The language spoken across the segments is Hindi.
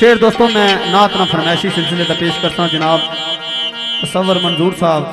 शेर दोस्तों, मैं नात ना फरमैशी सिलसिले का पेश करता हूँ, जनाब तसवर मंजूर साहब,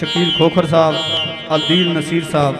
शकील खोखर साहब अलदील नसीर साहब,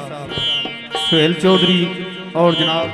सुहेल चौधरी और जनाब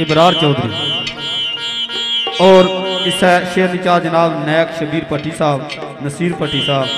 इबरार चौधरी। और इस शेर निचा जनाब नायक शबीर पट्टी साहब, नसीर पट्टी साहब,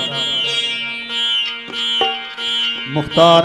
मुख्तार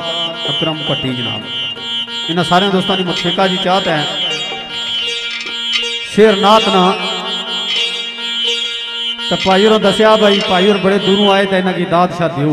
अकरम पट्टी जनाब। इन सारे दोस्तों की मुतफिका जी चाहत है शेर नात ना तो और दसिया भाई भाई और बड़े दूरों आए तो इन्हों की दात शा दियो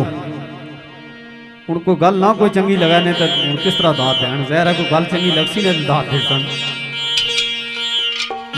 हूँ कोई गल ना कोई चंगी लगा ने तो किस तरह दात देन? जहर है कोई गल चंगी लगसी ने दात दे सन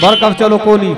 बरकफ चलो को नहीं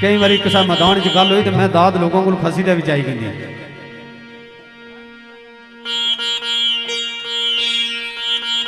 कई बार किसी मैदान च गल हुई तो मैं दात लोगों को फसी दे भी गई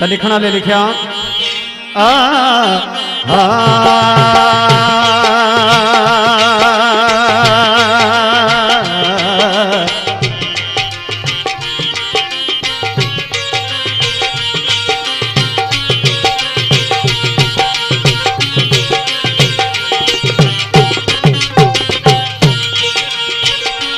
तो लिखना ले लिखा आ, माई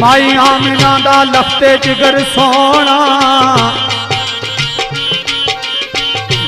माई आमिना दा लखते जिगर सोना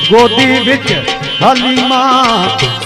गोदी विच हलीमा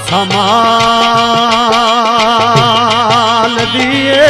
समाल दिए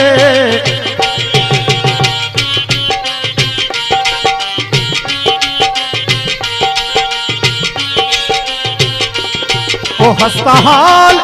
ओ हस्ता हाल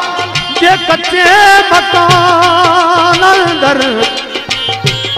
जे कच्चे मकान अंदर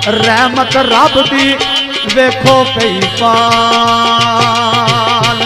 रहमत रब दी। वेखो कई पाल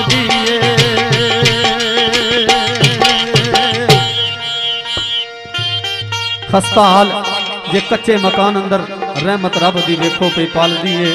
दिए। खस्ता जे कच्चे मकान अंदर रहमत रब दी वेखो कई पाल दिए।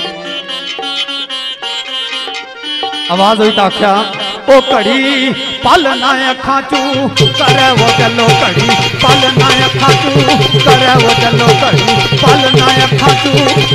आवाज़ हुई तो आख्या, ओ घड़ी पल अखा चू, करे वो चलो घड़ी, पल अखा चू, करे वो चलो घड़ी पल ना अखा चू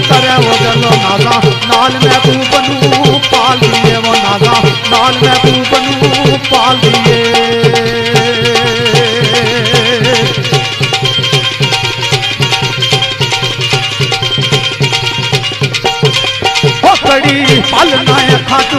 करे वो चलो नागा। नाल मैं तू बनू, पाल दिए वो नागा। नाल मैं तू बनू, पाल दिए। पल नाय खाटू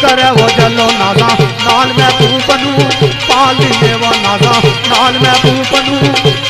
करे वो जलो नागा। नाल मैं तू बनू, पाल लिए वो नागा। नाल मैं तू बनू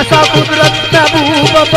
ऐसा कुदरत महबूब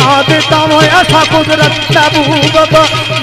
ना देता वो ऐसा कुदरत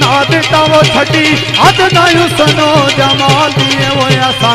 ना देता वो छठी नायु सुनो जमाल दिए वो ऐसा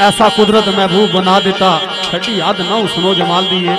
ऐसा कुदरत महबूब बना देता, छठी हद ना सुनो जमाल दिए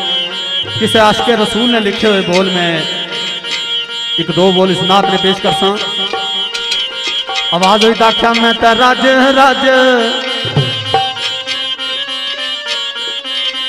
किसी आशके रसूल ने लिखे हुए बोल में, एक दो बोल इस नात ने पेश कर सा आवाज़ हुई आख्या मैं तो रज रज।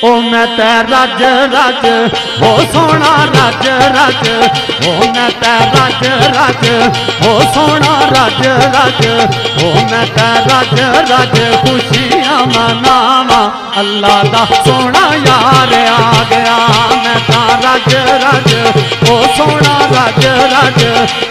ओ, मैं ते रज रज। ओ, सोना रज रज। ओ, मैं ते रज रज। ओ, सोना रज रज। ओ, मैं ते रज रज। खुशियाँ मनावा अल्लाह दा सोना यार आ गया। मैं ता रज रज, ओ सोना रज रज।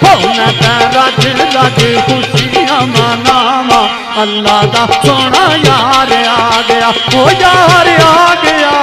ओ मैं रज रज, खुशियाँ मनावा। अल्लाह दा सोना यार आ गया। ओ यार आ गया,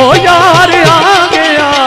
ओ यार आ गया।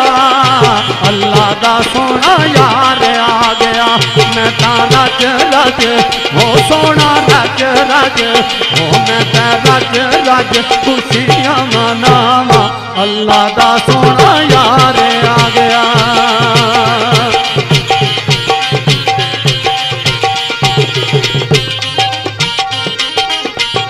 अल्लाह दा सोना यार आ गया। मैं ता रज रज ओ सोना रज रज हो मैं ता रज रज, खुशियाँ मनावा। अल्लाह दा सोना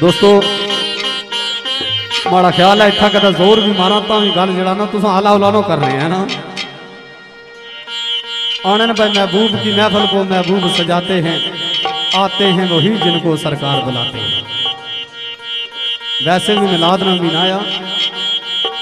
दोस्तों, माड़ा ख्याल है इतना कदा ज़ोर भी मारा तो भी गल जरा ना तुम आला उलानो कर रहे हैं ना। आने भाई महबूब की महफल को महबूब सजाते हैं, आते हैं वही जिनको सरकार बुलाते हैं। वैसे भी मिलाद ना महीना आया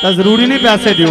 तो ज़रूरी नहीं पैसे दो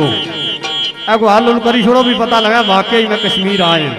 को हल करी छोड़ो, भी पता लगा वाकई में कश्मीर आए।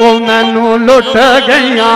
ओ मैनू लुट गईया,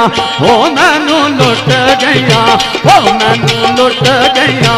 ओ मैनू लुट गईया, ओ मैनू लुट गईया,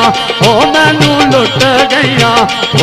ओ मैनू लुट गईया,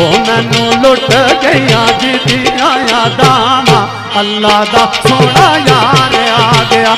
ओ मैनू लुट गईया जिदियाँ यादां अल्लाह दा सोना यार आ गया,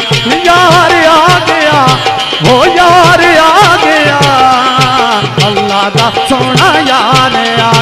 यार आ गया, ओ यार आ गया, अल्लाह दा सोना यार आ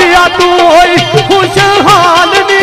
सादिया तू होई खुशहाल नी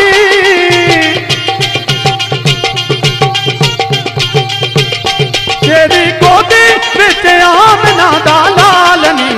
तेरी गोदी बिच आमना दा लाल नी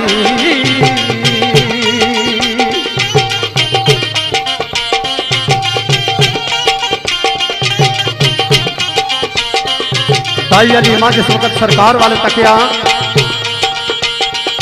भाई अली माँ जिस वक्त सरकार वाले तकिया,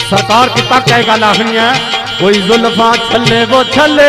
सरकार की तक है गल आखनी है। कोई जुल्फा छले वो छले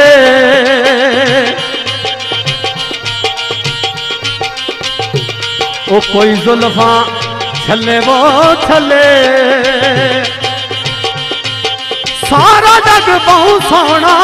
ओ कोई जुल्फा छले वो छले सारा जग बहु सोना।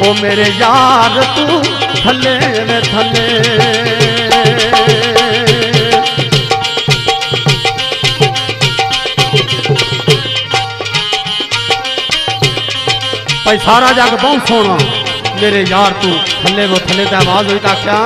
ओ मेरे यार, तू थले वे थले भाई सारा जग बहुत सोना मेरे यार तू थले वो थले ते आवाज़ हुई आख्या,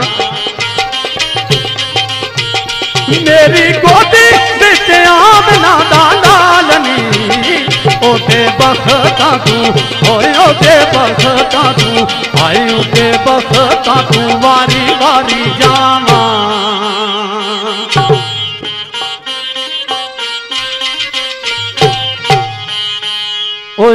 मेरी गोदी बिच आमना दा लालनी ओते बखता तू ओए ओते बखता तू भाई ओते बखता तू वारी वारी जावा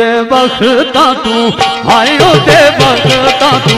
उदे बखता तू, हाय उदे बखता तू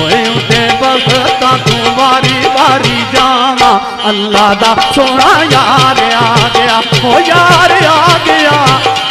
ओए उदे बखता तू वारी बारी जावा। अल्लाह दा सोना यार आ गया, ओ यार आ गया,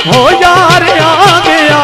ओ यार आ गया।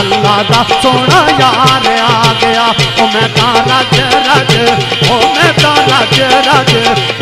अल्लाह दा सोना यार आ गया, ओ मैं ता रज रज ओ मैं ता रज रज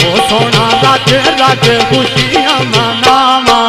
ओ सोना रज रज, खुशियाँ मनावा।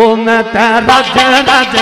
ओ मैं तेरा राज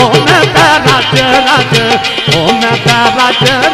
ओ मैं तेरा राज ओ मैं तेरा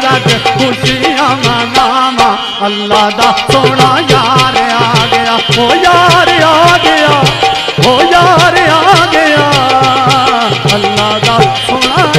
राज, खुशियाँ मनावा अल्लाह दा सोना यार आ गया, ओ यार आ गया, ओ यार आ गया, अल्लाह दा सोना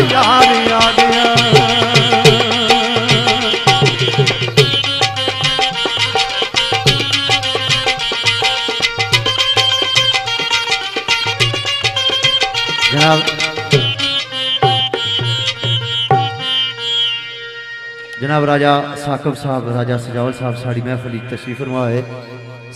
जनाब राजा साकब साहब, राजा सजावल साहब साड़ी महफल तशरीफ़ फरमा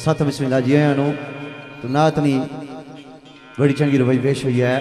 सत बिस्मिल्लाह जी आया नु तो नातनी बड़ी चंगी रवई पेश हुई है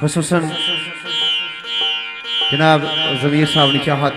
खसूसन जनाब ज़मीर साहब ने चाहत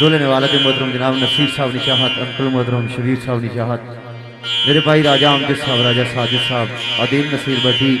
दूल्हे वाला के मोहतरम जनाब नसीर साहब ने चाहत, अंकल मोहतरम शबीर साहब ने चाहत, मेरे भाई राजा अमजद साहब, राजा साजिद साहब आदिल नसीर भट्टी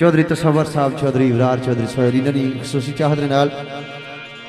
चौधरी तसवर साहब, चौधरी इबरार चौधरी सोहर इन्होंने खसूसी चाहत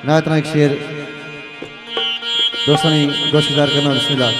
के नाल ना इतना एक शेर दोस्तों ने गोशगुजार करना बिस्मिल्लाह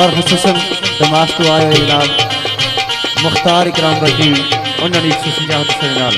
और खसूसन दमाश तो हुए जनाब मुख्तार इकराम भट्टी उन्होंने एक चाहत के नाल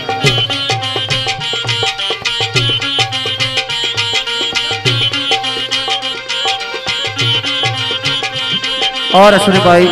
और असर भाई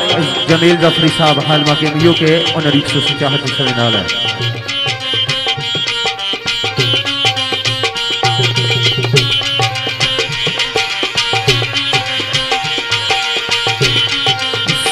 जमील जफरी साहब हालमा के यू के उन्होंने एक खसूसी चाहत के नाल है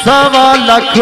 सवा लख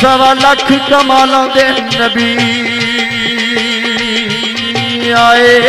सवा लख कमाला दे नबी आए।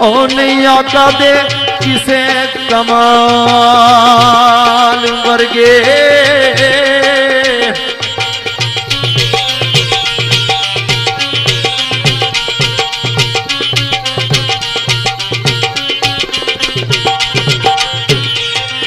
ओ नहीं आता दे किसे कमाल वर्गे?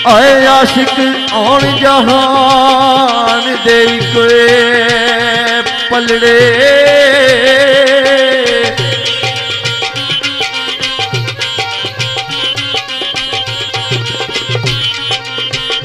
आए आशिक आन जहान दे पलड़े।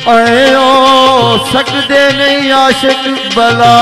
आए ओ सकते नहीं आशिक बलाल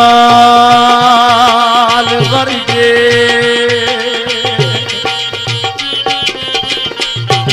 वर्गे।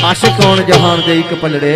आशिक कौन जहान दे पलड़े।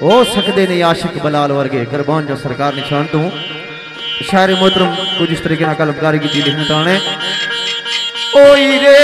हो सकते नहीं, आशिक बलाल वर्गे कुर्बान जो सरकार निशान तू शायर मोहतरम, कुछ इस तरीके ना कलमकारी की लिखने ताने। ओई रे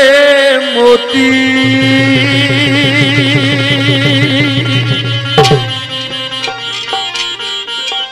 मोती।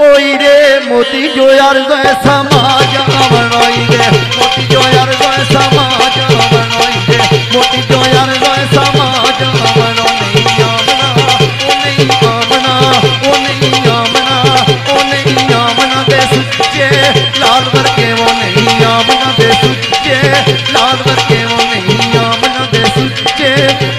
ओई रे मोती जो यार समाज बनाई दे मोती जो यार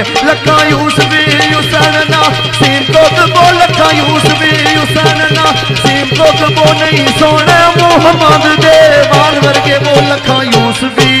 लखा यूस भी युसनना सीम को कबो लखा यूस भी युसनना सीम को कबो नहीं सोने मोहम्मद दे। बाल वर्गे वो लखा यूस भी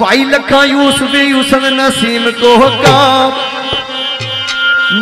वाई लखा यूस भी युसन नसीम को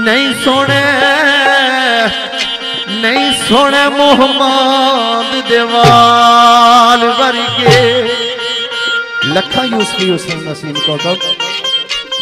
नहीं सोने। नहीं सोने मोहम्मद देवाल वर्गे। लखा यूसफी हुसैन नसीम को कब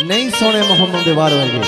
नहीं सोने मोहम्मद दीवार वर्गे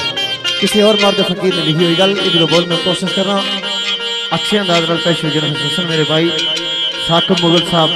किसी और मर्द फकीर ने लिखी हुई गल इधर बोल में कोशिश कर रहा अच्छे अंदाज नाल पेश हो जरा हुसैन मेरे भाई साकिब मुगल साहब,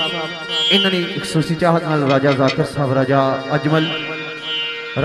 इन्होंने एक सूसी चाहत नाल राजा जाकिर साहब, राजा अजमल,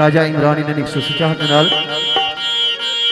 राजा इमरान इन्होंने एक सूसी चाहत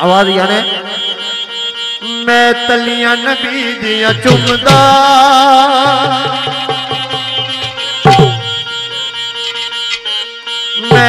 आवाज़ याने मैं तलियाँ नबी दिया चुमदा।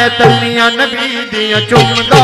मैं तलियाँ नबी दिया चुमदा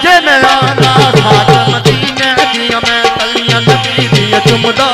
जे मैं आना खाक मदीने दिया, मैं तलियाँ नबी दिया चुमदा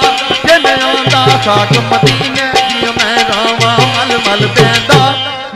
जे मैं आंदा खाक मदीने दिया, मैं रावा मल मल बेंदा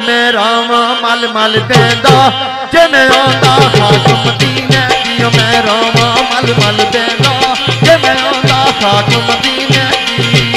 मैं रावा मल मल बेंदा जे मैं आंदा खाक मदीने दिया, मैं रावा मल मल बेंदा जे मैं आंदा खाक मदीने दी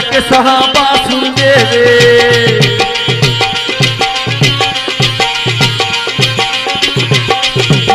के सहाबा सुनते रे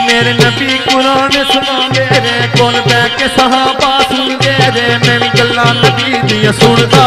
मेरे नबी कुरान सुना मेरे कौन बह के सहाबा सुनते रे? मैं गल्ला नबी दिया सुनदा।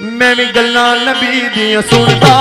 मैं भी गल्ला नबी दिया सुनदा।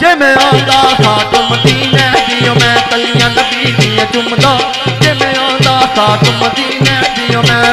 जे मैं आंदा हा तुम मदीने दियो, मैं कलियाँ नबी दिया चुमदा। जे मैं आंदा हा तुम मदीने दियो, मैं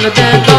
मन देना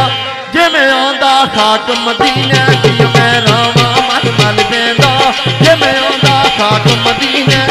जिमें आंदा खाक मदीने की मैं रावा मन मन देना जिमें आंदा खाक मदीने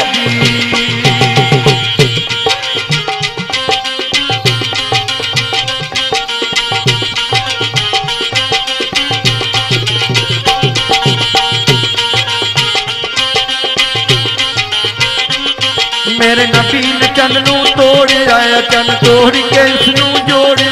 मेरे नबी ने चन नू तोड़ आया चन तोड़ के इसनू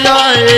लाए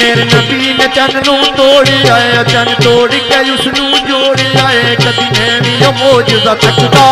मेरे नबी ने चन तोड़ आया चन तोड़ के उसनू जोड़ आए कभी मैं भी मौजूदा तकदा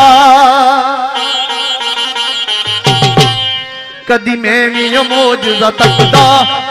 कदी मैं भी मौजूदा तकदा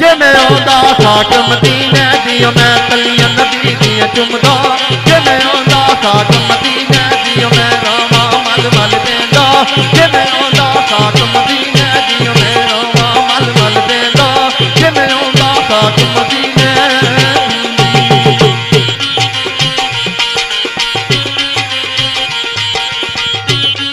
जे मैं आंदा खाक मदीने दिया, मैं कलियाँ नदी दिया चुमदा। जे मैं आंदा खाक मदीने दिया, मैं ਦੇਂਦਾ ਜੇ ਮੈਂ ਆਉਂਦਾ ਖਾਕ ਮਦੀਨੇ ਦੀਆਂ ਮੈਂ ਰਾਵਾਂ ਮਲ ਮਲ ਦੇਂਦਾ ਜੇ ਮੈਂ ਆਉਂਦਾ ਖਾਕ ਮਦੀਨੇ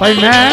ਭਾਈ ਮੈਂ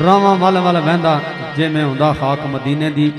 ਰਾਵਾਂ ਵੱਲ ਵੱਲ ਵਹਿੰਦਾ ਜੇ ਮੈਂ ਹੁੰਦਾ ਖਾਕ ਮਦੀਨੇ ਦੀ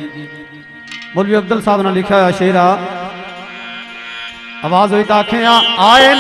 ਮੌਲਵੀ ਅਬਦੁਲ ਸਾਹਿਬ ਨੇ ਲਿਖਿਆ ਹੋਇਆ ਸ਼ੇਰ ਆ ਆਵਾਜ਼ ਹੋਈ ਤਾਂ ਆਖਿਆ ਆਏ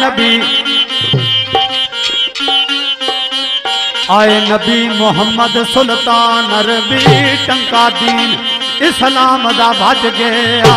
आए नबी मोहम्मद सुल्तान अरबी टंका दीन, इस्लाम दा भज गया।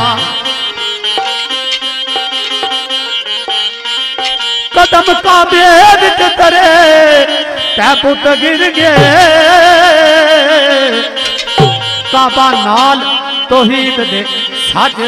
कदम का विच तरे तैपुत गिर गए। काबा नाल तोहीद दे सज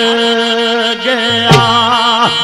गया।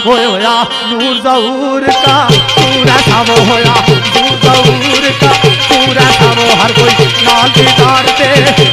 होया नूर जहूर का, पूरा था होया, नूर जहूर का, पूरा था हर कोई लाल दीदार दे,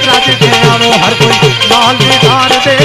रज गया वो हर कोई लाल दीदार दे,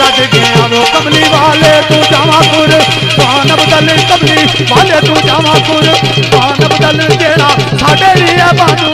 रज गया वो कमली वाले तू जामापुर पान बदल कमली वाले तू जामापुर पान बदल तेरा साढ़े लिए बाजू।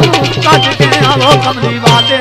रज गया वो कमली वाले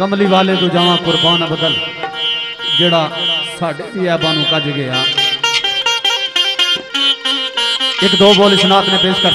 कमली वाले तो जावा कुर्बान बदल, जेड़ा साढ़े सियाबा कज गया। एक दो बोल शनात ने पेश कर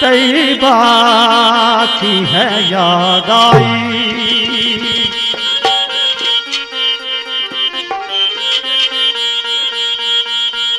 सही बाकी है याद आई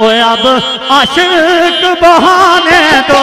ओ अब आशिक बहाने तो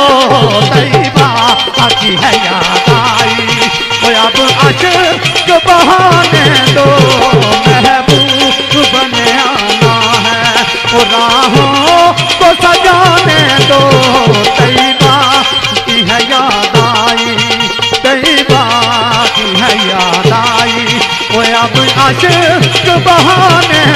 अब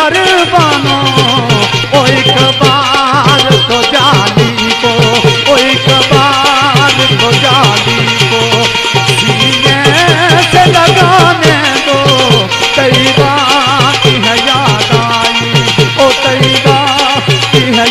महबूब बनो ओ एक बार तो जाली को, ओ बार तो जाली को। सीने से लगाने दो कई बात याद आई, ओ कई बात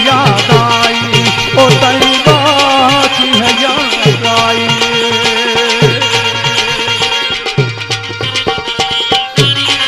याद आई, ओ कई बात याद आई।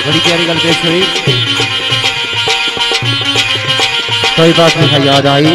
बड़ी प्यारी गल पेश हुई कोई बात नहीं है याद आई।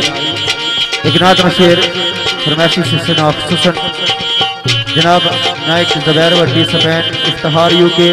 एक नात शेर फरमैशी सिसन जनाब नायक जबैर वर्दी सफैन इफ्तार यू के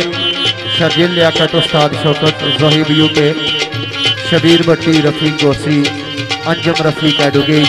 शर्जिल लियाकत उस्ताद शौकत जहीब यूके, शबीर भट्टी रफीक गोसी, अंजम रफी कैडुगे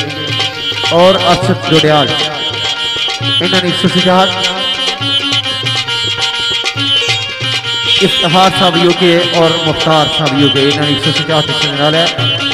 और असद डोडियाल इन्होंने सुसिजात इफ्तार साहब यूके और मुख्तार साहब यूके, इन्होंने सुसिजात सुनने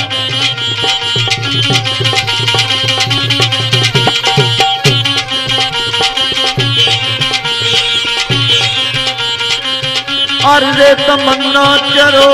वाला है तमन्ना चरो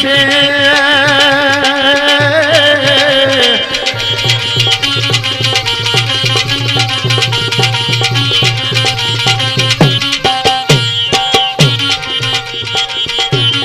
से।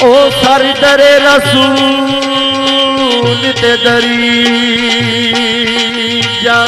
ओ सर दरे रसूल। ते दरी। जा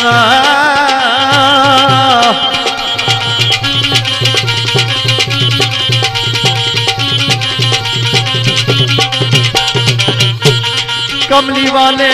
कमली वाले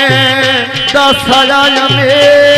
दस हज़ार रमेश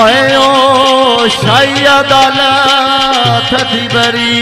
ओए ओ थी बरी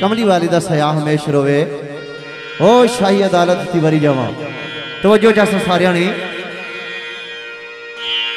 कमली वाली दा सया हमेश रोवे। ओ शाही अदालत ती वरी जावा। तवज्जो चासा सारियाँ ने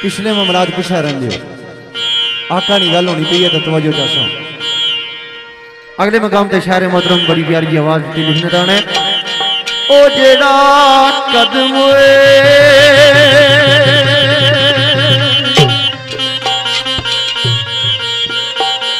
पिछले मामलात पिछा रहन दियो आका नी गल होनी पई है तो तवज्जो चासा अगले मकाम ते शायर मोहतरम बड़ी प्यारी आवाज़ दी लिखने दाने ओ जेड़ा कदम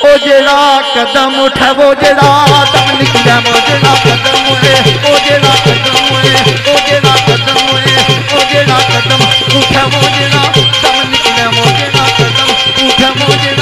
ओ जेड़ा कदम उठावो, जेड़ा दम निकले वो जेड़ा कदम उठे ओ जेड़ा कदम उठे ओ जेड़ा कदम उठे ओ जेड़ा कदम उठावो, जेड़ा दम निकले वो जेड़ा कदम उठावो, जेड़ा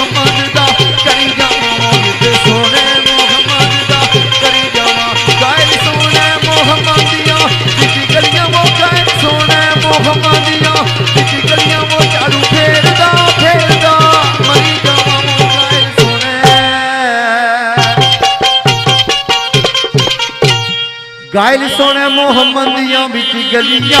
गायल सोने मोहम्मदिया बिच गलिया।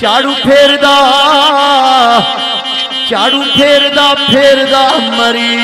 झाड़ू फेरदा झाड़ू फेरदा फेरदा मरी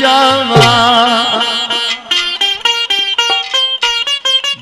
जावा।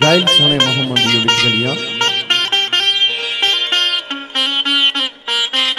गायल सोने मोहम्मदिया बिच गलिया।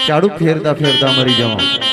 झाड़ू फेरदा फेरदा मरी जावा।